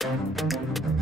Thank you.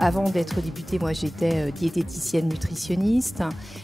Avant d'être députée, moi j'étais euh, diététicienne nutritionniste.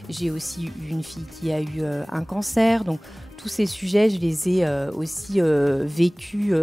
J'ai aussi eu une fille qui a eu euh, un cancer. Donc tous ces sujets, je les ai euh, aussi vécus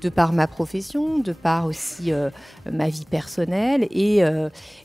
de par ma profession, de par aussi ma vie personnelle. Et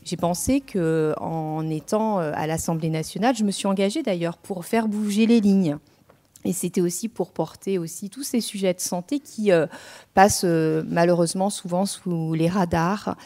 j'ai pensé que en étant à l'Assemblée nationale, je me suis engagée d'ailleurs pour faire bouger les lignes. Et c'était aussi pour porter aussi tous ces sujets de santé qui euh, passent euh, malheureusement souvent sous les radars.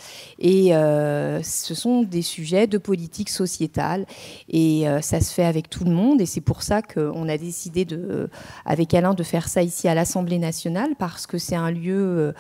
Et euh, ce sont des sujets de politique sociétale. Et ça se fait avec tout le monde. Et c'est pour ça qu'on a décidé de, avec Alain de faire ça ici à l'Assemblée nationale, parce que c'est un lieu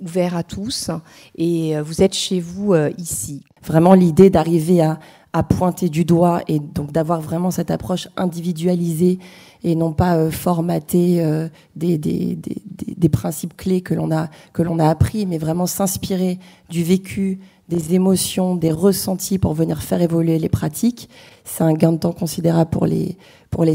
ouvert à tous. Et vous êtes chez vous ici. Vraiment l'idée d'arriver à, à pointer du doigt et donc d'avoir vraiment cette approche individualisée et non pas euh, formater euh, des, des, des, des, principes clés que l'on a que l'on a appris, mais vraiment s'inspirer du vécu, des émotions, des ressentis pour venir faire évoluer les pratiques. C'est un gain de temps considérable pour les pour les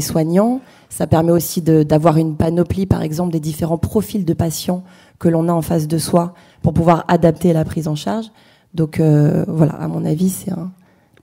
soignants. Ça permet aussi d'avoir une panoplie, par exemple, des différents profils de patients que l'on a en face de soi pour pouvoir adapter la prise en charge. Donc euh, voilà, à mon avis, c'est un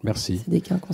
Merci.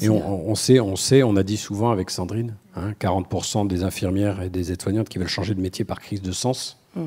Et on, sait, on sait, on a dit souvent avec Sandrine, 40% hein, des infirmières et des aides-soignantes qui veulent changer de métier par crise de sens. Mm.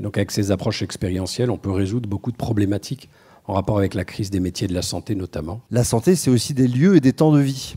Et donc avec ces approches expérientielles, on peut résoudre beaucoup de problématiques en rapport avec la crise des métiers de la santé notamment. La santé, c'est aussi des lieux et des temps de vie.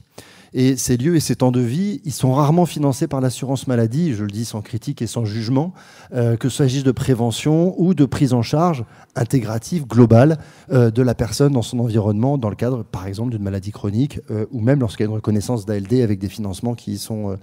Et ces lieux et ces temps de vie, ils sont rarement financés par l'assurance maladie, je le dis sans critique et sans jugement, euh, que s'agisse de prévention ou de prise en charge intégrative, globale euh, de la personne dans son environnement, dans le cadre, par exemple, d'une maladie chronique, euh, ou même lorsqu'il y a une reconnaissance d'ALD avec des financements qui sont,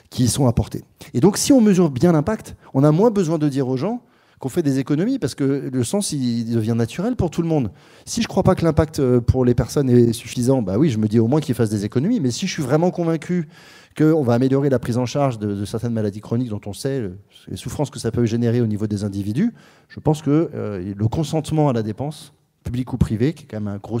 qui y sont apportés. Et donc, si on mesure bien l'impact, on a moins besoin de dire aux gens, qu'on fait des économies parce que le sens il devient naturel pour tout le monde. Si je crois pas que l'impact euh, pour les personnes est suffisant, bah oui, je me dis au moins qu'ils fassent des économies. Mais si je suis vraiment convaincu qu'on va améliorer la prise en charge de, certaines maladies chroniques dont on sait les souffrances que ça peut générer au niveau des individus, je pense que euh, le consentement à la dépense, publique ou privée, qui est quand même un gros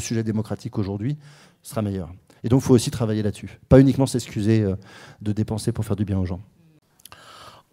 sujet démocratique aujourd'hui, sera meilleur. Et donc, il faut aussi travailler là-dessus. Pas uniquement s'excuser euh, de dépenser pour faire du bien aux gens.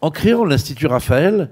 En créant l'Institut Raphaël,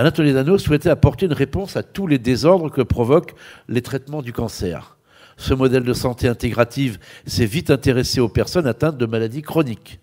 Alain Toledano souhaitait apporter une réponse à tous les désordres que provoquent les traitements du cancer. Ce modèle de santé intégrative s'est vite intéressé aux personnes atteintes de maladies chroniques.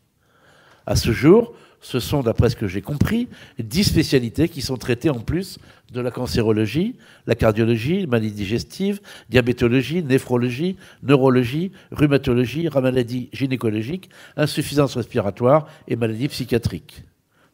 À ce jour, ce sont, d'après ce que j'ai compris, dix spécialités qui sont traitées en plus de la cancérologie, la cardiologie, maladies digestives, diabétologie, néphrologie, neurologie, rhumatologie, maladies gynécologiques, insuffisance respiratoire et maladies psychiatriques.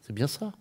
C'est bien ça?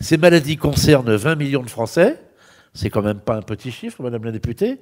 Ces maladies concernent 20 millions de Français. C'est quand même pas un petit chiffre, Madame la députée.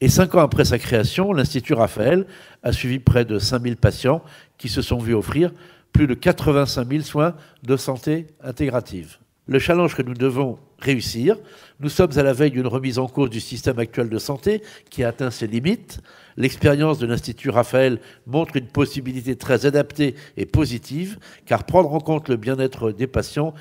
Et cinq ans après sa création, l'Institut Raphaël a suivi près de 5000 patients qui se sont vus offrir plus de 85 000 soins de santé intégrative. Le challenge que nous devons réussir, nous sommes à la veille d'une remise en cause du système actuel de santé qui a atteint ses limites. L'expérience de l'Institut Raphaël montre une possibilité très adaptée et positive, car prendre en compte le bien-être des patients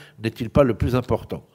n'est-il pas le plus important?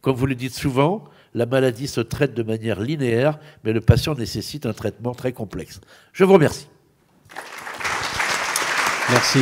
Comme vous le dites souvent, la maladie se traite de manière linéaire, mais le patient nécessite un traitement très complexe. Je vous remercie. Merci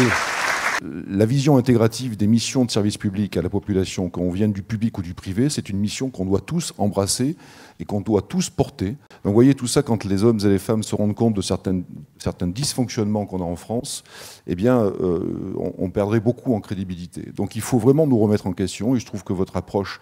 la vision intégrative des missions de service public à la population, qu'on vienne du public ou du privé, c'est une mission qu'on doit tous embrasser et qu'on doit tous porter. Donc vous voyez tout ça, quand les hommes et les femmes se rendent compte de certains, dysfonctionnements qu'on a en France, eh bien, euh, on, perdrait beaucoup en crédibilité. Donc il faut vraiment nous remettre en question, et je trouve que votre approche,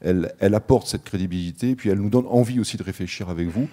elle, elle apporte cette crédibilité, puis elle nous donne envie aussi de réfléchir avec vous,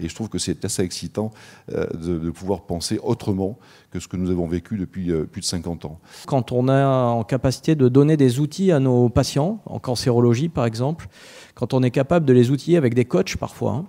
et je trouve que c'est assez excitant euh, de, pouvoir penser autrement que ce que nous avons vécu depuis euh, plus de 50 ans. Quand on a en capacité de donner des outils à nos patients, en cancérologie par exemple, quand on est capable de les outiller avec des coachs parfois, hein,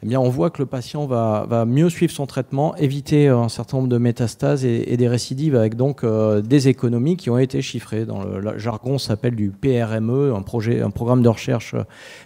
eh bien, on voit que le patient va, mieux suivre son traitement, éviter euh, un certain nombre de métastases et, des récidives avec donc euh, des économies qui ont été chiffrées. Dans le, jargon, s'appelle du PRME, un, projet, un programme de recherche euh,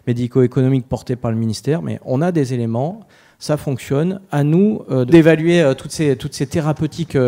médico-économique porté par le ministère. Mais on a des éléments, ça fonctionne. À nous d'évaluer toutes, ces, toutes ces thérapeutiques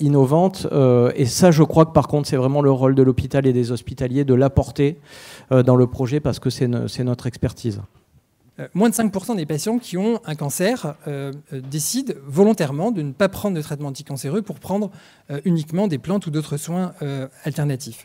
innovantes. et ça, je crois que par contre, c'est vraiment le rôle de l'hôpital et des hospitaliers de l'apporter dans le projet parce que c'est notre expertise. Moins de 5% des patients qui ont un cancer décident volontairement de ne pas prendre de traitement anticancéreux pour prendre uniquement des plantes ou d'autres soins alternatifs.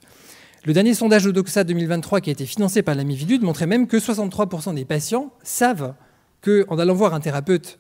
Le dernier sondage Odoxa 2023 qui a été financé par la Mivilude montrait même que 63% des patients savent qu'en allant voir un thérapeute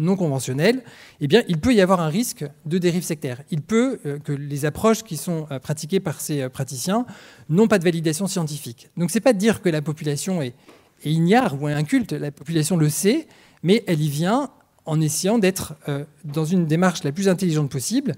non conventionnel, eh bien, il peut y avoir un risque de dérive sectaire. Il peut euh, que les approches qui sont euh, pratiquées par ces euh, praticiens n'ont pas de validation scientifique. Donc, ce n'est pas de dire que la population est, est, ignare ou inculte, la population le sait, mais elle y vient en essayant d'être dans une démarche la plus intelligente possible.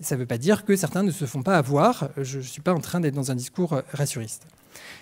Ça ne veut pas dire que certains ne se font pas avoir. Je ne suis pas en train d'être dans un discours rassuriste.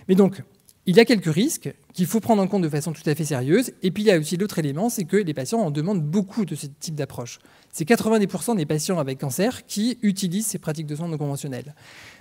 Mais donc, il y a quelques risques qu'il faut prendre en compte de façon tout à fait sérieuse. Et puis il y a aussi l'autre élément, c'est que les patients en demandent beaucoup de ce type d'approche. C'est 90% des patients avec cancer qui utilisent ces pratiques de soins non conventionnelles.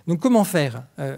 Donc comment faire euh,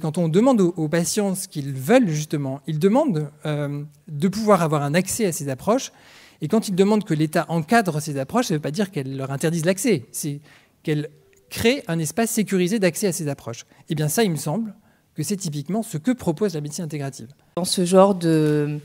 Quand on demande aux, patients ce qu'ils veulent justement, ils demandent euh, de pouvoir avoir un accès à ces approches. Et quand ils demandent que l'État encadre ces approches, ça ne veut pas dire qu'elle leur interdise l'accès, c'est qu'elle crée un espace sécurisé d'accès à ces approches. Et eh bien ça, il me semble, que c'est typiquement ce que propose la médecine intégrative. Dans ce genre de,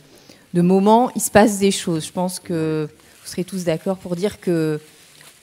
de moment, il se passe des choses. Je pense que vous serez tous d'accord pour dire que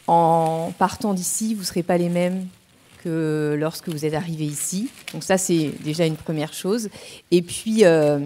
en partant d'ici, vous ne serez pas les mêmes que lorsque vous êtes arrivé ici. Donc ça, c'est déjà une première chose. Et puis, euh,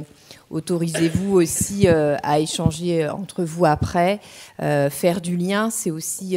autorisez-vous aussi euh, à échanger entre vous après. Euh, faire du lien, c'est aussi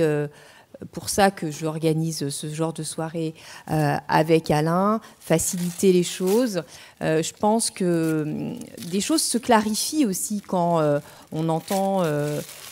pour ça que j'organise ce genre de soirée euh, avec Alain, faciliter les choses. Euh, je pense que hum, des choses se clarifient aussi quand euh, on entend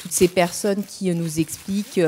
toutes ces personnes qui nous expliquent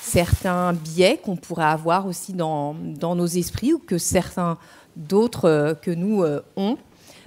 certains biais qu'on pourrait avoir aussi dans, dans, nos esprits ou que certains d'autres que nous ont.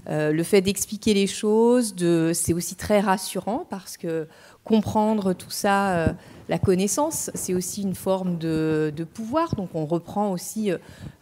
le fait d'expliquer les choses, c'est aussi très rassurant parce que comprendre tout ça la connaissance, c'est aussi une forme de, pouvoir. Donc on reprend aussi, euh,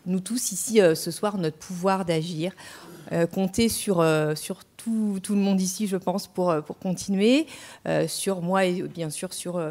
nous tous ici euh, ce soir, notre pouvoir d'agir. Euh, compter sur, sur tout, le monde ici, je pense, pour, pour continuer, sur moi et bien sûr sur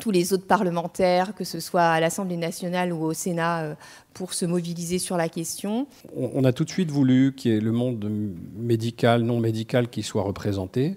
tous les autres parlementaires, que ce soit à l'Assemblée nationale ou au Sénat, pour se mobiliser sur la question. On a tout de suite voulu qu'il y ait le monde médical, non médical qui soit représenté.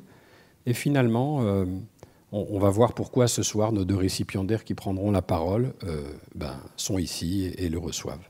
Et finalement, on, va voir pourquoi ce soir nos deux récipiendaires qui prendront la parole euh, ben, sont ici et, le reçoivent.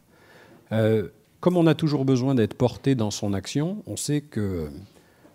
Euh, comme on a toujours besoin d'être porté dans son action, on sait que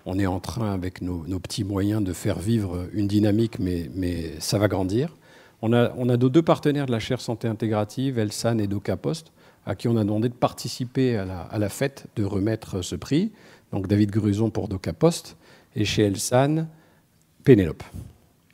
on est en train, avec nos, petits moyens, de faire vivre une dynamique, mais, ça va grandir. On a, nos deux partenaires de la chaire santé intégrative, Elsan et DocaPost, à qui on a demandé de participer à la, à la, fête, de remettre ce prix. Donc David Gruson pour DocaPost et chez Elsan, Pénélope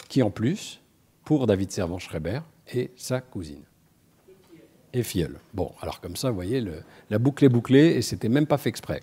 qui en plus, pour David Servan-Schreiber, est sa cousine. Et filleule. Bon, alors comme ça, vous voyez, la boucle est bouclée et c'était même pas fait exprès.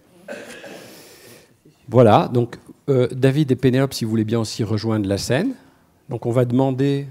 Voilà, donc euh, David et Pénélope, si vous voulez bien aussi rejoindre la scène. Donc on va demander,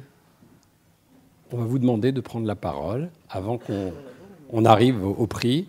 on va vous demander de prendre la parole avant qu'on arrive au, prix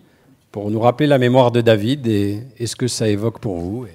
pour nous rappeler la mémoire de David et, et ce que ça évoque pour vous.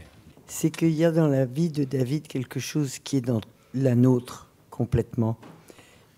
C'est qu'il y a dans la vie de David quelque chose qui est dans la nôtre complètement.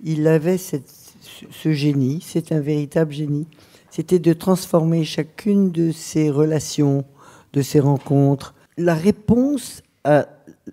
Il avait ce génie, c'est un véritable génie, c'était de transformer chacune de ses relations, de ses rencontres, la réponse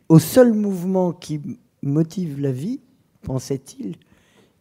au seul mouvement qui motive la vie, pensait-il,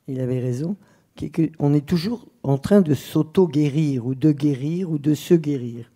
il avait raison, qu'on est toujours en train de s'auto-guérir ou de guérir ou de se guérir.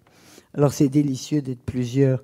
Alors c'est délicieux d'être plusieurs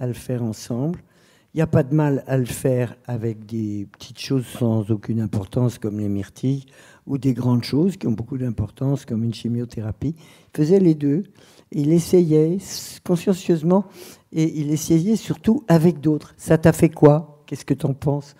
à le faire ensemble. Il n'y a pas de mal à le faire avec des petites choses sans aucune importance comme les myrtilles ou des grandes choses qui ont beaucoup d'importance comme une chimiothérapie. Il faisait les deux. Il essayait consciencieusement et il essayait surtout avec d'autres. Ça t'a fait quoi? Qu'est-ce que tu en penses?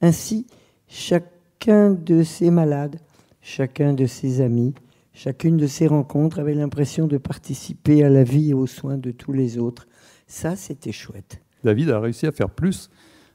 Ainsi, chacun de ses malades, chacun de ses amis, chacune de ses rencontres avait l'impression de participer à la vie et aux soins de tous les autres. Ça, c'était chouette. David a réussi à faire plus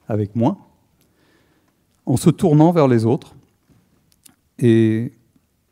avec moins, en se tournant vers les autres. Et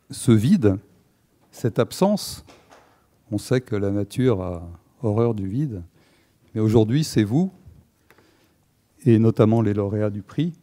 ce vide, cette absence, on sait que la nature a horreur du vide, mais aujourd'hui c'est vous, et notamment les lauréats du prix,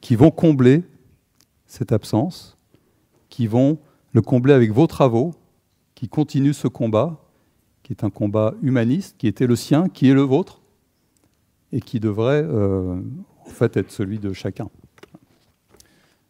qui vont combler cette absence, qui vont le combler avec vos travaux, qui continuent ce combat, qui est un combat humaniste, qui était le sien, qui est le vôtre, et qui devrait en fait être celui de chacun.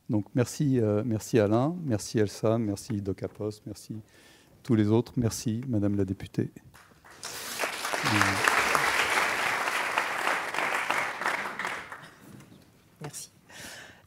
Donc merci, merci Alain, merci Elsa, merci Docapos, merci tous les autres, merci Madame la députée. Merci.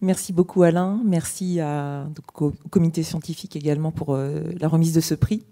Merci beaucoup Alain, merci au comité scientifique également pour euh, la remise de ce prix.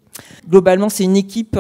Globalement, c'est une équipe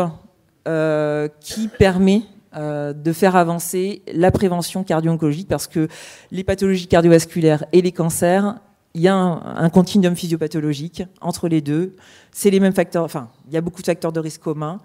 euh, qui permet euh, de faire avancer la prévention cardio-oncologique parce que les pathologies cardiovasculaires et les cancers, il y a un, continuum physiopathologique entre les deux. C'est les mêmes facteurs, enfin, il y a beaucoup de facteurs de risque communs.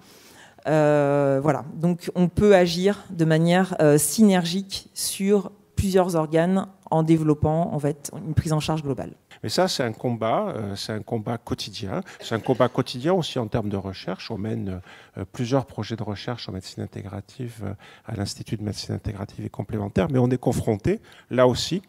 voilà, donc on peut agir de manière synergique sur plusieurs organes en développant en fait une prise en charge globale. Mais ça, c'est un combat, euh, c'est un combat quotidien. C'est un combat quotidien aussi en termes de recherche. On mène euh, plusieurs projets de recherche en médecine intégrative euh, à l'Institut de médecine intégrative et complémentaire, mais on est confronté, là aussi,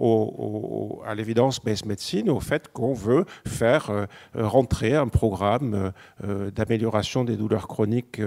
à l'évidence base médecine, au fait qu'on veut faire rentrer un programme d'amélioration des douleurs chroniques,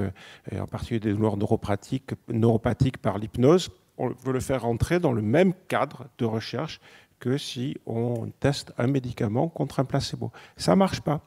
et en particulier des douleurs neuropathiques par l'hypnose on veut le faire rentrer dans le même cadre de recherche que si on teste un médicament contre un placebo. Ça ne marche pas.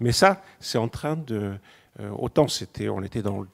Mais ça, c'est en train de... Euh, autant c'était, on était dans,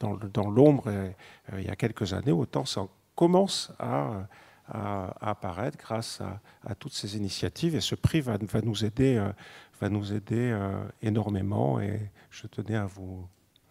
l'ombre euh, il y a quelques années, autant ça commence à, apparaître grâce à, toutes ces initiatives. Et ce prix va, nous aider, euh, va nous aider énormément. Et je tenais à vous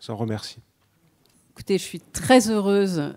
en remercier. Écoutez, je suis très heureuse,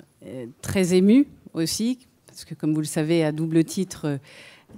très émue aussi, parce que comme vous le savez, à double titre, euh,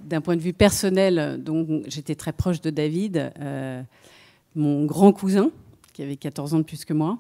d'un point de vue personnel, donc j'étais très proche de David, euh, mon grand cousin, qui avait 14 ans de plus que moi.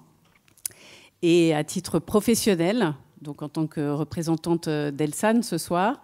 Et à titre professionnel, donc en tant que représentante d'Elsan ce soir,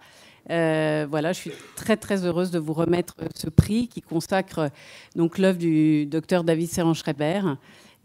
euh, voilà, je suis très très heureuse de vous remettre ce prix qui consacre donc l'œuvre du docteur David Serran-Schreiber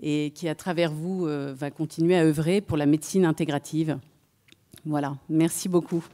et qui, à travers vous, euh, va continuer à œuvrer pour la médecine intégrative. Voilà, merci beaucoup.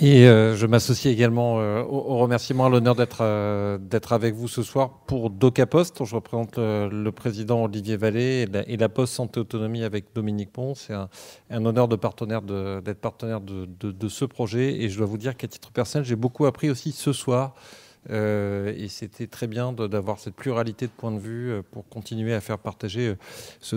Et euh, je m'associe également euh, au, remerciement, à l'honneur d'être euh, d'être avec vous ce soir pour DocaPost. Je représente le, président Olivier Vallée et la, Poste Santé Autonomie avec Dominique Pont. C'est un, honneur d'être partenaire, de, partenaire de, de, ce projet. Et je dois vous dire qu'à titre personnel, j'ai beaucoup appris aussi ce soir euh, et c'était très bien d'avoir cette pluralité de points de vue euh, pour continuer à faire partager euh, ce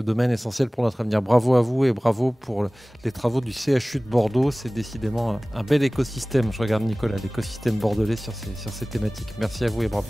domaine essentiel pour notre avenir. Bravo à vous et bravo pour les travaux du CHU de Bordeaux. C'est décidément un bel écosystème. Je regarde Nicolas, l'écosystème bordelais sur ces, sur ces thématiques. Merci à vous et bravo.